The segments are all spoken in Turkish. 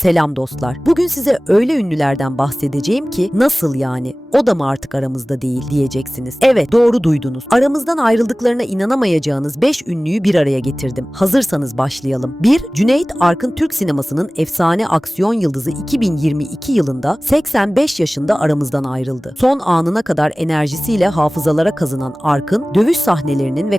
Selam dostlar. Bugün size öyle ünlülerden bahsedeceğim ki nasıl yani? O da mı artık aramızda değil diyeceksiniz. Evet doğru duydunuz. Aramızdan ayrıldıklarına inanamayacağınız 5 ünlüyü bir araya getirdim. Hazırsanız başlayalım. 1. Cüneyt Arkın Türk sinemasının efsane aksiyon yıldızı 2022 yılında 85 yaşında aramızdan ayrıldı. Son anına kadar enerjisiyle hafızalara kazınan Arkın, dövüş sahnelerinin ve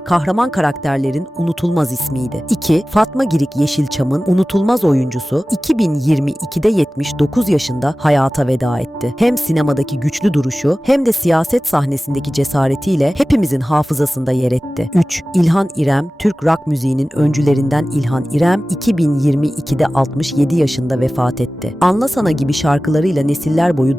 kahraman karakterlerin unutulmaz ismiydi. 2. Fatma Girik Yeşilçam'ın unutulmaz oyuncusu 2022'de 79 yaşında hayata veda etti. Hem sinemadaki güçlü duruşu hem de siyaset sahnesindeki cesaretiyle hepimizin hafızasında yer etti. 3. İlhan İrem, Türk rock müziğinin öncülerinden İlhan İrem 2022'de 67 yaşında vefat etti. Anlasana gibi şarkılarıyla nesiller boyu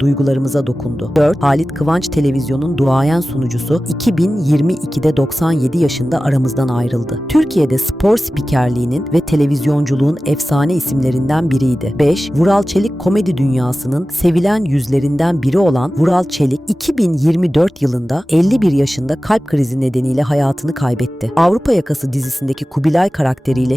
duygularımıza dokundu. 4. Halit Kıvanç televizyonun duayen sunucusu 2022'de 97 yaşında aramızdan ayrıldı. Türkiye'de spor spikerliğinin ve televizyonculuğun efsane isimlerinden biriydi. 5. Vural Çelik komedi dünyasının sevilen yüzlerinden biri olan Vural Çelik 2024 yılında 51 yaşında kalp krizi nedeniyle hayatını kaybetti. Avrupa Yakası dizisindeki Kubilay karakteriyle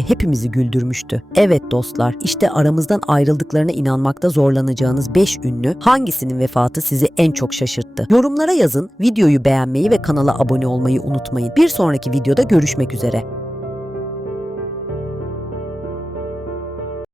hepimizi güldürmüştü. Evet dostlar, işte aramızdan ayrıldıklarına inanmakta zorlanacağınız 5 ünlü hangisinin vefatı sizi en çok şaşırttı? Yorumlara yazın, videoyu beğenmeyi ve kanala abone olmayı unutmayın. Bir sonraki videoda görüşmek üzere.